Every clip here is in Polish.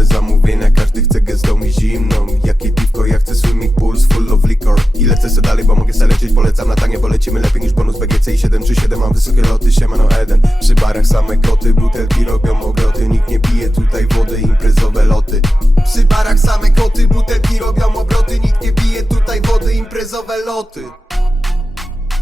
ustawienia Każdy chce gęstą i zimną. Jakie piwko, ja chcę swimming pools full of liquor. I lecę se dalej, bo mogę se lecieć. Polecam na tanie, bo lecimy lepiej niż bonus BGC i 7 czy 7 Mam wysokie loty, siemano Eden. Przy barach same koty, butelki robią obroty Nikt nie pije tutaj wody, imprezowe loty. Przy barach same koty, butelki robią obroty. Nikt nie pije tutaj wody, imprezowe loty.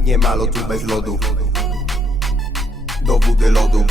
Nie ma lotu bez lodu. Do wody lodu.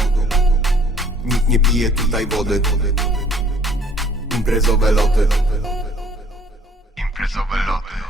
Nikt nie pije tutaj wody Imprezowe loty Imprezowe loty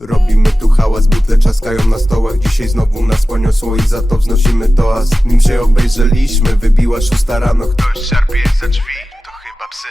Robimy tu hałas, butle czaskają na stołach. Dzisiaj znowu nas poniosło i za to wznosimy toast. Nim się obejrzeliśmy, wybiła szósta rano. Ktoś szarpie za drzwi, to chyba psy.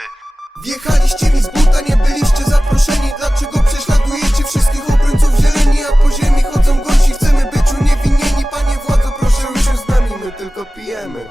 Wjechaliście mi z buta, nie byliście zaproszeni. Dlaczego prześladujecie wszystkich obrońców zieleni A po ziemi chodzą gorsi, chcemy być uniewinnieni. Panie władzo, proszę usiąść z nami, my tylko pijemy.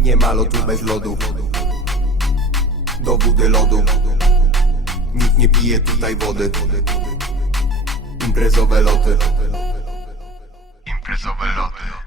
Nie ma lotu bez lodu. Do wody lodu. Nikt nie pije tutaj wody Imprezowe loty. Imprezowe loty